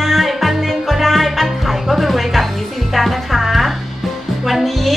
ง่ายๆ ปั้นเล่นก็ได้ ปั้นขายก็รวยกับนิสิริการนะคะ วันนี้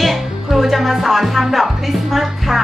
ครูจะมาสอนทำดอกคริสต์มาสค่ะ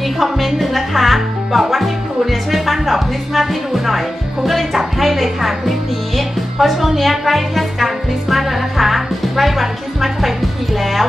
มีคอมเมนต์หนึ่งนะคะ บอกว่าให้ครูเนี่ยช่วยปั้นดอกคริสต์มาสให้ดูหน่อย ครูก็เลยจัดให้เลยค่ะคลิปนี้ เพราะช่วงนี้ใกล้เทศกาลคริสต์มาสแล้วนะคะ ใกล้วันคริสต์มาสเข้าไปทุกทีแล้ว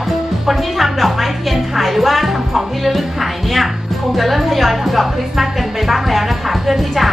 คนที่ทำดอกไม้เทียนขายหรือว่าทำของที่ระลึกขายเนี่ย คงจะเริ่มทยอยทำดอกคริสต์มาสกันไปบ้างแล้วนะคะ เพื่อที่จะ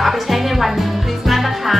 เอาไปใช้ในวันคริสต์มาสนะคะ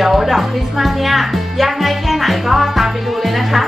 ดี๋ยวดอกคริสต์มาสเนี่ยยากง่ายแค่ไหนก็ตามไปดูเลยนะคะ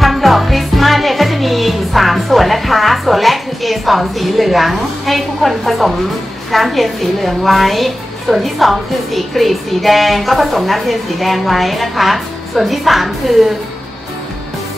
ทำดอกคริสต์มาสเนี่ยก็จะมีอยู่3ส่วนนะคะ ส่วนแรกคือเกสรสีเหลือง ให้ทุกคนผสมน้ำเทียนสีเหลืองไว้ ส่วนที่ 2 คือสีกรีบสีแดง ก็ผสมน้ำเทียนสีแดงไว้นะคะ ส่วนที่ 3 คือ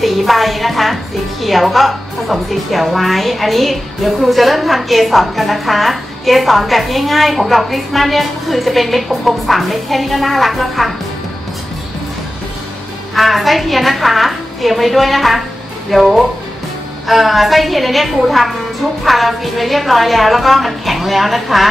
สีใบนะคะ สีเขียวก็ผสมสีเขียวไว้ อันนี้เดี๋ยวครูจะเริ่มทำเกสรกันนะคะ เกสรแบบง่ายๆ ของดอกคริสต์มาสเนี่ยก็คือจะเป็นเม็ดกลมๆสามเม็ดแค่นี้ก็น่ารักแล้วค่ะอ่าไส้เทียนนะคะ เตรียมไว้ด้วยนะคะ เดี๋ยวเอ่อไส้เทียนในเนี้ยครูทำชุบพาราฟินไว้เรียบร้อยแล้ว แล้วก็มันแข็งแล้วนะคะ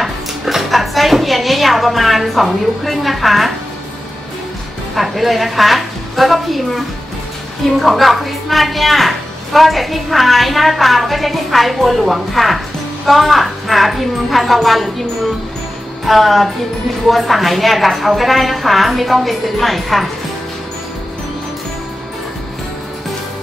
ตัดไส้เทียนเนี่ยยาวประมาณ 2 นิ้วครึ่งนะคะ ตัดไปเลยนะคะ แล้วก็พิมพ์พิมพ์ของดอกคริสต์มาสเนี่ยก็จะคล้ายๆหน้าตามันก็จะคล้ายๆบัวหลวงค่ะ ก็หาพิมพ์ทานตะวันหรือพิมพ์พิมพ์พิมพ์บัวสายเนี่ยดัดเอาก็ได้นะคะ ไม่ต้องไปซื้อใหม่ค่ะ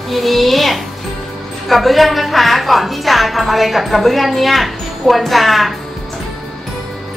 ทีนี้กระเบื้องนะคะ ก่อนที่จะทำอะไรกับกระเบื้องเนี่ย ควรจะ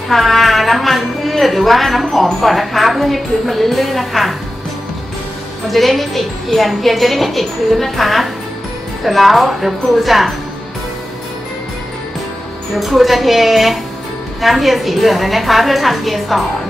ทาน้ำมันพืชหรือว่าน้ำหอมก่อนนะคะ เพื่อให้พื้นมันลื่นๆนะคะ มันจะได้ไม่ติดเทียนเทียนจะได้ไม่ติดพื้นนะคะ เสร็จแล้วเดี๋ยวครูจะ เดี๋ยวครูจะเทน้ำเทียนสีเหลืองเลยนะคะ เพื่อทำเกสร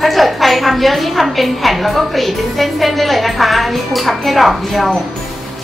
ถ้าเกิดใครทำเยอะนี่ทำเป็นแผ่นแล้วก็กรีดเป็นเส้นๆได้เลยนะคะ อันนี้ครูทำแค่ดอกเดียว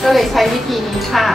ก็เลยใช้วิธีนี้ค่ะ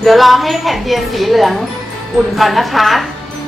เดี๋ยวรอให้แผ่นเทียนสีเหลืองอุ่นก่อนนะคะ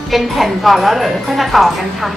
เป็นแผ่นก่อนแล้วเดี๋ยวค่อยมาต่อกันค่ะ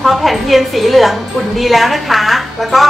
พอแผ่นเทียนสีเหลืองอุ่นดีแล้วนะคะ แล้วก็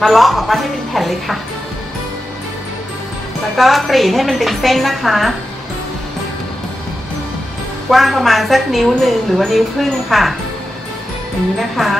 มาเลาะออกมาให้เป็นแผ่นเลยค่ะ แล้วก็กรีดให้มันเป็นเส้นนะคะ กว้างประมาณสักนิ้วหนึ่งหรือว่านิ้วครึ่งค่ะ อย่างนี้นะคะ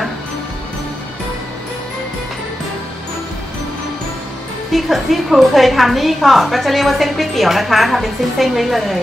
ที่ที่ครูเคยทำนี่ก็ก็จะเรียกว่าเส้นก๋วยเตี๋ยวนะคะทำเป็นเส้นๆไว้เลย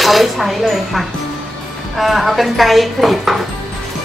เอาไว้ใช้เลยค่ะ เอ่อเอากันไกรกรีด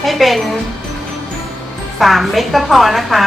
ให้เป็นสามเม็ดก็พอนะคะ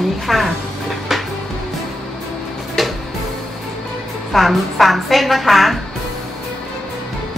นี้ค่ะสามสามเส้นนะคะ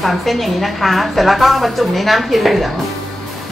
สามเส้นอย่างนี้นะคะ เสร็จแล้วก็มาจุ่มในน้ำเทียนเหลือง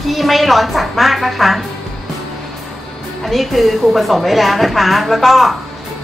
ที่ไม่ร้อนจัดมากนะคะ อันนี้คือครูผสมไว้แล้วนะคะ แล้วก็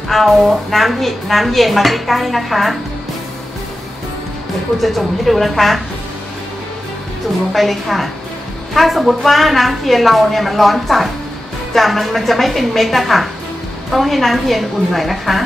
เอาน้ำที่น้ำเย็นมาใกล้ๆนะคะ เดี๋ยวครูจะจุ่มให้ดูนะคะ จุ่มลงไปเลยค่ะ ถ้าสมมติว่าน้ำเทียนเราเนี่ยมันร้อนจัด จะมันมันจะไม่เป็นเม็ดนะคะต้องให้น้ำเทียนอุ่นหน่อยนะคะ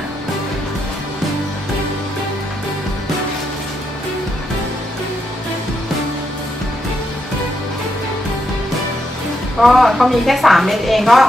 ก็เขามีแค่สามเม็ดเองก็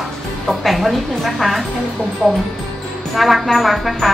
ตกแต่งเขานิดนึงนะคะ ให้มันกลมๆน่ารักน่ารักนะคะ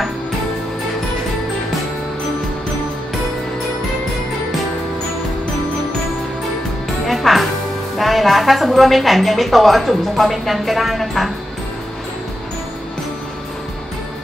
เนี่ยค่ะ ได้ล้วถ้าสมมติว่าเม็ดไหนมันยังไม่โตเอาจุ่มเฉพาะเม็ดนั้นก็ได้นะคะ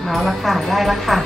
เอาละค่ะได้ละค่ะ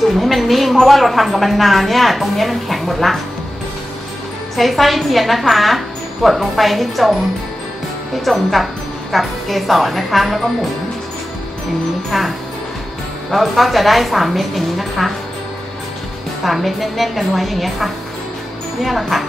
จุ่มให้มันนิ่มเพราะว่าเราทำกับมันนานเนี่ย ตรงนี้มันแข็งหมดละ ใช้ไส้เทียนนะคะ กดลงไปให้จม ให้จมกับกับเกสรนะคะ แล้วก็หมุนอย่างนี้ค่ะแล้วก็จะได้สามเม็ดอย่างนี้นะคะสามเม็ดแน่นๆกันไว้อย่างเงี้ยค่ะ เนี่ยแหละค่ะ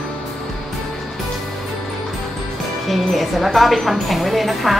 เคเสร็จแล้วก็เอาไปทำแข็งไว้เลยนะคะ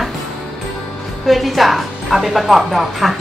เพื่อที่จะเอาไปประกอบดอกค่ะ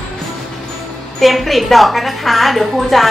เตรียมกลีบดอกกันนะคะ เดี๋ยวครูจะ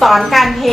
สอนการเท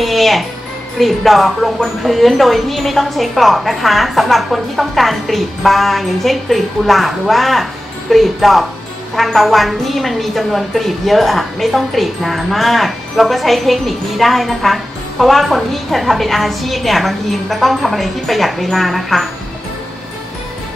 กลีบดอกลงบนพื้นโดยที่ไม่ต้องใช้กรอบนะคะสำหรับคนที่ต้องการกลีบบาง อย่างเช่นกลีบกุหลาบหรือว่ากลีบดอกทานตะวันที่มันมีจำนวนกลีบเยอะอะไม่ต้องกลีบหนามาก เราก็ใช้เทคนิคนี้ได้นะคะ เพราะว่าคนที่จะทำเป็นอาชีพเนี่ยบางทีก็ต้องทำอะไรที่ประหยัดเวลานะคะ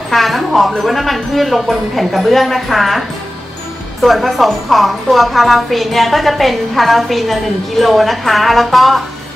ทาน้ำหอมหรือว่าน้ำมันพืชลงบนแผ่นกระเบื้องนะคะ ส่วนผสมของตัวพาราฟินเนี่ยก็จะเป็นพาราฟินหนึ่งกิโลนะคะ แล้วก็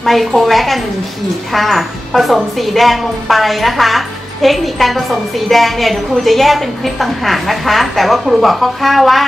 microwax อันหนึ่งขีดค่ะ ผสมสีแดงลงไปนะคะ เทคนิคการผสมสีแดงเนี่ยเดี๋ยวครูจะแยกเป็นคลิปต่างหากนะคะ แต่ว่าครูบอกคร่าวๆว่า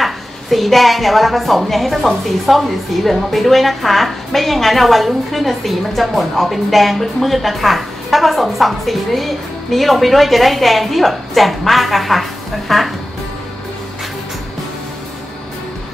สีแดงเนี่ยเวลาผสมเนี่ยให้ผสมสีส้มหรือสีเหลืองลงไปด้วยนะคะ ไม่อย่างนั้นวันรุ่งขึ้นสีมันจะหม่นออกเป็นแดงมืดๆนะคะ ถ้าผสมสองสีนี้ นี้ลงไปด้วยจะได้แดงที่แบบแจ่มมากอะค่ะนะคะ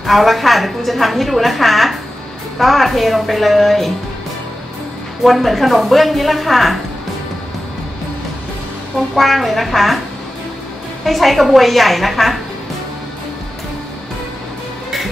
เอาละค่ะเดี๋ยวครูจะทำให้ดูนะคะ ก็เทลงไปเลย วนเหมือนขนมเบื้องนี้ละค่ะกว้างๆเลยนะคะ ให้ใช้กระบวยใหญ่นะคะ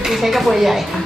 คือใช้กระบวยใหญ่ค่ะ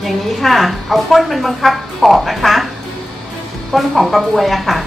อย่างนี้ค่ะ เอาก้นมันบังคับขอบนะคะ ก้นของกระบวยอะค่ะ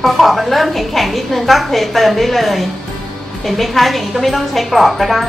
พอขอบมันเริ่มแข็งๆนิดนึงก็เทเติมได้เลย เห็นไหมคะอย่างนี้ก็ไม่ต้องใช้กรอบก็ได้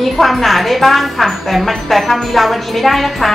มีความหนาได้บ้างค่ะ แต่แต่ทำลีลาวดีไม่ได้นะคะ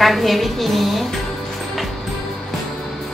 การเทวิธีนี้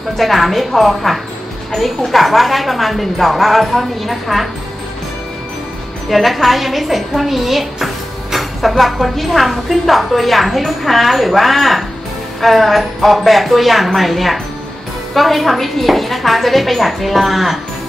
มันจะหนาไม่พอค่ะ อันนี้ครูกะว่าได้ประมาณหนึ่งดอกแล้วเอาเท่านี้นะคะ เดี๋ยวนะคะยังไม่เสร็จเท่านี้ สำหรับคนที่ทำขึ้นดอกตัวอย่างให้ลูกค้าหรือว่าออกแบบตัวอย่างใหม่เนี่ยก็ให้ทำวิธีนี้นะคะ จะได้ประหยัดเวลา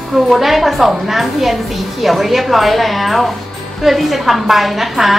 ครูได้ผสมน้ำเทียนสีเขียวไว้เรียบร้อยแล้ว เพื่อที่จะทำใบนะคะ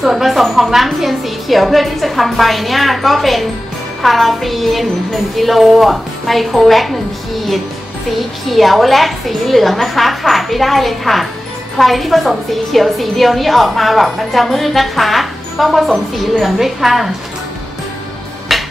ส่วนผสมของน้ำเทียนสีเขียวเพื่อที่จะทำใบเนี่ยก็เป็นพาราฟีน 1กิโลไมโครแวค1ขีด สีเขียวและสีเหลืองนะคะ ขาดไม่ได้เลยค่ะ ใครที่ผสมสีเขียวสีเดียวนี้ออกมาแบบมันจะมืดนะคะ ต้องผสมสีเหลืองด้วยค่ะ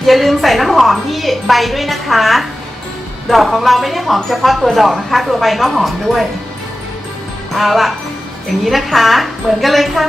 อย่าลืมใส่น้ำหอมที่ใบด้วยนะคะ ดอกของเราไม่ได้หอมเฉพาะตัวดอกนะคะ ตัวใบก็หอมด้วยเอาละอย่างนี้นะคะ เหมือนกันเลยค่ะ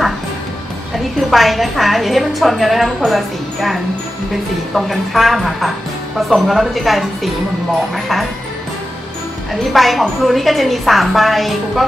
อันนี้คือใบนะคะ อย่าให้มันชนกันนะคะมันคนละสีกันมันเป็นสีตรงกันข้ามอะค่ะ ผสมกันแล้วมันจะกลายเป็นสีหม่นหมองนะคะ อันนี้ใบของครูนี่ก็จะมีสามใบครูก็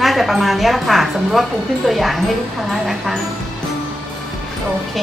น่าจะประมาณนี้แหละค่ะ สมมติว่าครูขึ้นตัวอย่างให้ลูกค้านะคะโอเค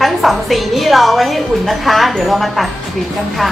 ทั้งสองสีนี้รอไว้ให้อุ่นนะคะ เดี๋ยวเรามาตัดกรีดกันค่ะ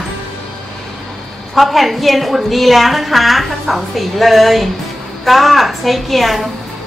พอแผ่นเทียนอุ่นดีแล้วนะคะ ทั้งสองสีเลย ก็ใช้เกียง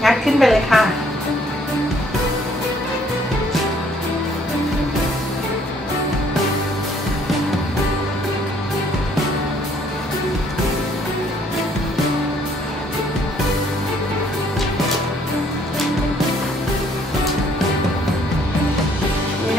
งัดขึ้นไปเลยค่ะ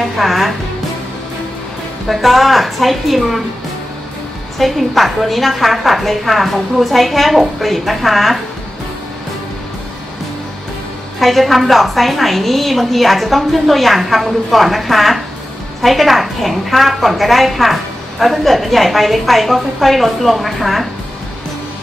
นี่นะคะ แล้วก็ใช้พิมพ์ ใช้พิมพ์ตัดตัวนี้นะคะ ตัดเลยค่ะ ของครูใช้แค่หกกลีบนะคะ ใครจะทำดอกไซส์ไหนนี่บางทีอาจจะต้องขึ้นตัวอย่างทำมาดูก่อนนะคะ ใช้กระดาษแข็งทาบก่อนก็ได้ค่ะ แล้วถ้าเกิดมันใหญ่ไปเล็กไปก็ค่อย ๆ ลดลงนะคะ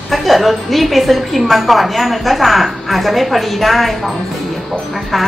ถ้าเกิดเรารีบไปซื้อพิมพ์มาก่อนเนี่ย มันก็จะอาจจะไม่พอดีได้สองสี่หกนะคะ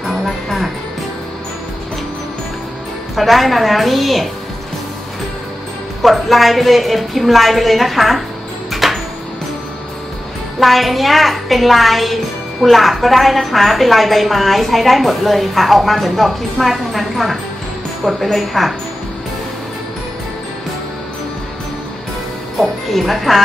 เอาละค่ะ พอได้มาแล้วนี่ กดลายไปเลยเอ็มพิมพ์ลายไปเลยนะคะ ลายอันนี้เป็นลายกุหลาบก็ได้นะคะ เป็นลายใบไม้ใช้ได้หมดเลยค่ะ ออกมาเหมือนดอกคริสต์มาสทั้งนั้นค่ะ กดไปเลยค่ะหกกีบนะคะ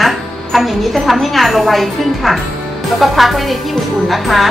ทำอย่างนี้จะทำให้งานเราไวขึ้นค่ะ แล้วก็พักไว้ในที่อุ่นๆนะคะ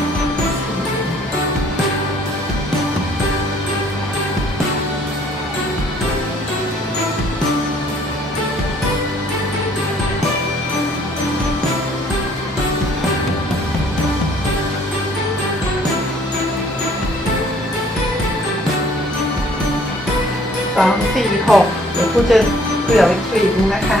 สองสี่หกเดี๋ยวครูจะเกลือไว้กรีดนึงนะคะ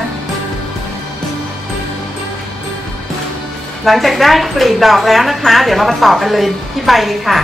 หลังจากได้กลีบดอกแล้วนะคะ เดี๋ยวเรามาต่อกันเลยที่ใบค่ะ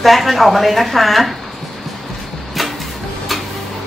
แซะมันออกมาเลยนะคะ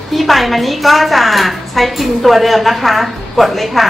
ที่ใบมันนี่ก็จะใช้พิมพ์ตัวเดิมนะคะ กดเลยค่ะ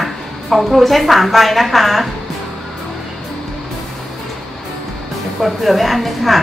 ของครูใช้สามใบนะคะกดเผื่อไว้อันนึงค่ะ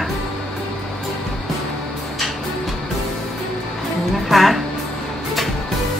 นี้นะคะ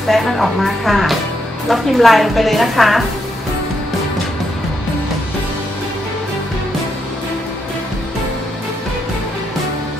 แซะมันออกมาค่ะ แล้วพิมพ์ลายลงไปเลยนะคะ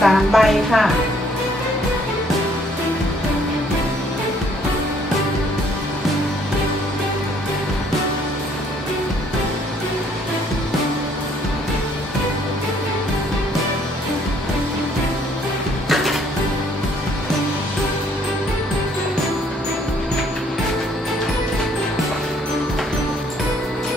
สามใบค่ะ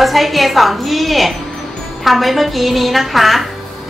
เราใช้เกสรที่ทำไว้เมื่อกี้นี้นะคะ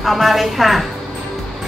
เอามาเลยค่ะ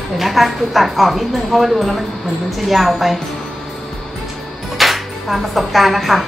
เดี๋ยวนะคะคือตัดออกนิดนึงเพราะว่าดูแล้วมันเหมือนมันจะยาวไป ตามประสบการณ์นะคะ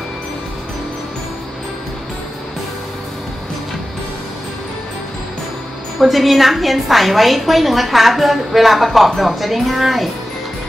คุณจะมีน้ำเทียนใส่ไว้ถ้วยหนึ่งนะคะ เพื่อเวลาประกอบดอกจะได้ง่าย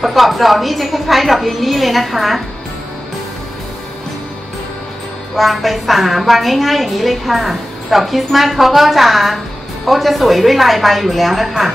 ประกอบดอกนี่จะคล้ายๆ ดอกลิลลี่เลยนะคะ วางไปสามวางง่ายๆ อย่างนี้เลยค่ะ ดอกคริสต์มาสเขาก็จะเขาจะสวยด้วยลายใบอยู่แล้วนะคะ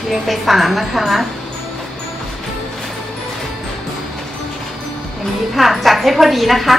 เรียงไปสามนะคะ อย่างนี้ค่ะ จัดให้พอดีนะคะ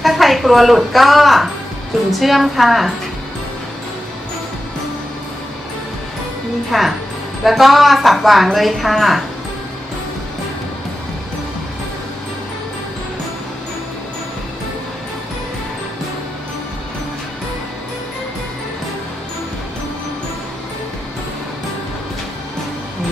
ถ้าใครกลัวหลุดก็จุ่มเชื่อมค่ะ นี่ค่ะ แล้วก็สับหว่างเลยค่ะ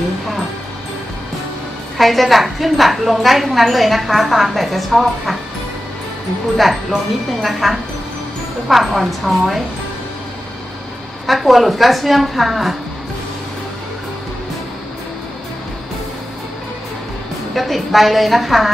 นี้ค่ะ ใครจะดัดขึ้นดัดลงได้ทั้งนั้นเลยนะคะ ตามแต่จะชอบค่ะครูดัดลงนิดนึงนะคะเพื่อความอ่อนช้อย ถ้ากลัวหลุดก็เชื่อมค่ะ ก็ติดใบเลยนะคะ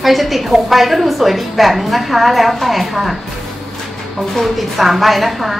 ใครจะติดหกใบก็ดูสวยอีกแบบนึงนะคะ แล้วแต่ค่ะของครูติดสามใบนะคะ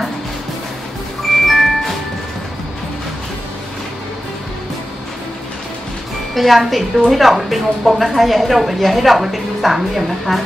พยายามติดดูให้ดอกมันเป็นวงกลมนะคะ อย่าให้ดอกอย่าให้ดอกมันเป็นดูสามเหลี่ยมนะคะ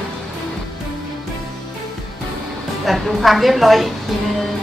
จัดดูความเรียบร้อยอีกทีนึง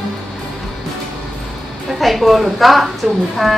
ถ้าใครกลัวหลุดก็จุ่มค่ะ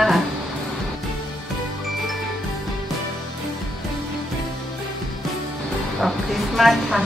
ดอกคริสต์มาสค่ะ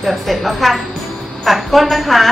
เกือบเสร็จแล้วค่ะ ตัดก้นนะคะ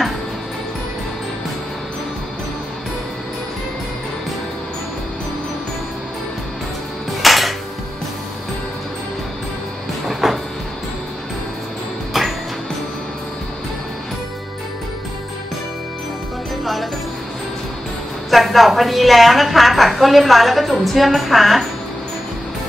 ร้อยแล้วก็จุ่มจัดดอกพอดีแล้วนะคะ ตัดก้นเรียบร้อยแล้วก็จุ่มเชื่อมนะคะ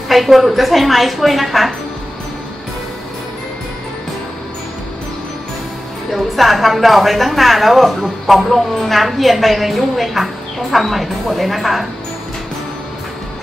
ใครกลัวหลุดก็ใช้ไม้ช่วยนะคะ เดี๋ยวอุตส่าห์ทำดอกไปตั้งนานแล้วแบบหลุดปอมลงน้ำเทียนไปเลยยุ่งเลยค่ะ ต้องทำใหม่ทั้งหมดเลยนะคะ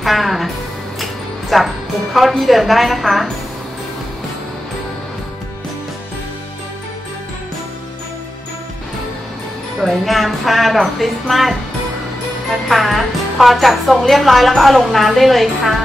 ค่ะ จับปุ่มเข้าที่เดิมได้นะคะ สวยงามค่ะดอกคริสต์มาสนะคะ พอจับทรงเรียบร้อยแล้วก็เอาลงน้ำได้เลยค่ะ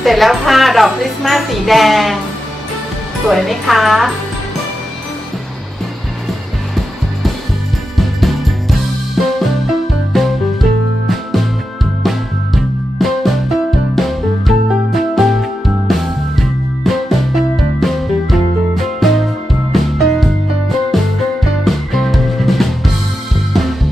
เสร็จแล้วค่ะดอกคริสต์มาสสีแดง สวยไหมคะ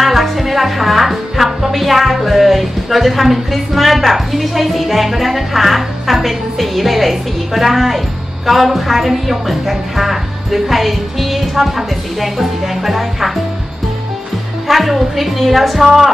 น่ารักใช่ไหมล่ะคะทำก็ไม่ยากเลย เราจะทำเป็นคริสต์มาสแบบที่ไม่ใช่สีแดงก็ได้นะคะทำเป็นสีหลาย ๆ สีก็ได้ ก็ลูกค้าก็นิยมเหมือนกันค่ะ หรือใครที่ชอบทำแต่สีแดงก็สีแดงก็ได้ค่ะ ถ้าดูคลิปนี้แล้วชอบ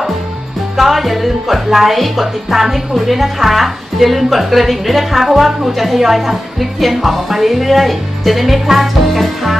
ก็อย่าลืมกดไลค์ กดติดตามให้ครูด้วยนะคะ อย่าลืมกดกระดิ่งด้วยนะคะ เพราะว่าครูจะทยอยทำคลิปเทียนหอมออกมาเรื่อยๆ จะได้ไม่พลาดชมกันค่ะ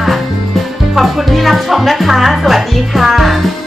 ขอบคุณที่รับชมนะคะ สวัสดีค่ะ